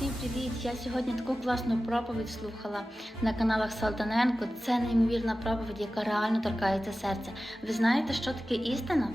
Всім привіт! Я сьогодні таку класну проповідь слухала на каналах Салтаненко. Це неймовірна проповідь, яка реально торкається серця. Ви знаєте, що таке істина?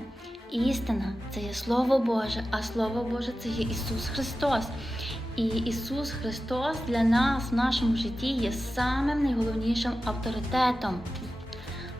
Істина це є Слово Боже, а Слово Боже це є Ісус Христос. І Ісус Христос для нас в нашому житті є самим найголовнішим авторитетом.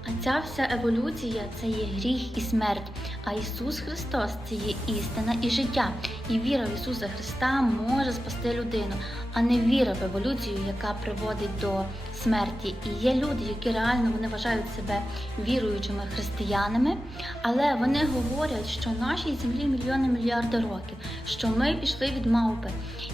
А ця вся еволюція це є гріх і смерть. А Ісус Христос це є істина і життя. І віра в Ісуса Христа може спасти людину, а не віра в еволюцію, яка приводить до смерті. І є люди, які реально вони вважають себе віруючими християнами, але вони говорять, що нашій землі мільйони мільярди років, що ми пішли від мавпи.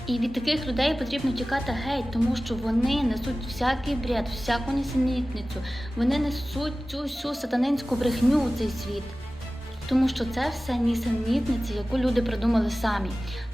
І від таких людей потрібно тікати геть, тому що вони несуть всякий бред, всяку несенітницю. Вони несуть цю всю сатанинську брехню у цей світ. Тому що це все нісенітниця, яку люди придумали самі.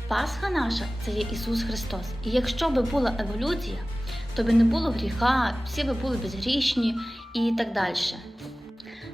Пасха наша це є Ісус Христос. І якщо би була еволюція, то би не було гріха, всі би були безгрішні і так далі.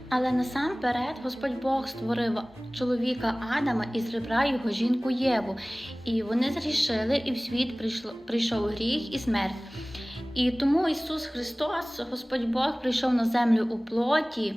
Але насамперед Господь Бог створив чоловіка Адама і з ребра його жінку Єву. І вони зрішили, і в світ прийшло, прийшов гріх і смерть. І тому Ісус Христос, Господь Бог, прийшов на землю у плоті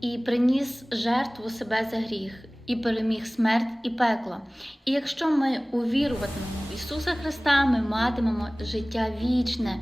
і приніс жертву себе за гріх, і переміг смерть і пекло. І якщо ми увіруватимемо в Ісуса Христа, ми матимемо життя вічне.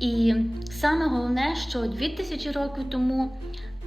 І саме головне, що 2000 років тому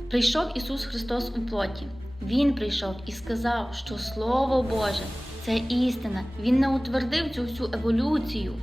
прийшов Ісус Христос у плоті. Він прийшов і сказав, що Слово Боже це істина. Він не утвердив цю всю еволюцію.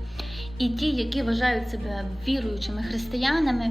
І ті, які вважають себе віруючими християнами,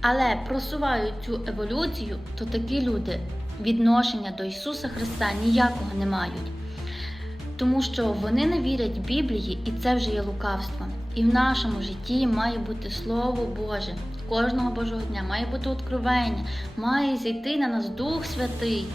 але просувають цю еволюцію, то такі люди відношення до Ісуса Христа ніякого не мають. Тому що вони не вірять Біблії, і це вже є лукавство. І в нашому житті має бути Слово Боже. Кожного Божого дня має бути откровення, має зійти на нас Дух Святий.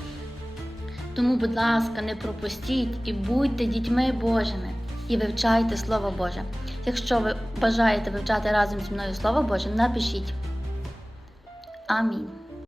Тому, будь ласка, не пропустіть і будьте дітьми Божими і вивчайте Слово Боже. Якщо ви бажаєте вивчати разом зі мною Слово Боже, напишіть. Амінь.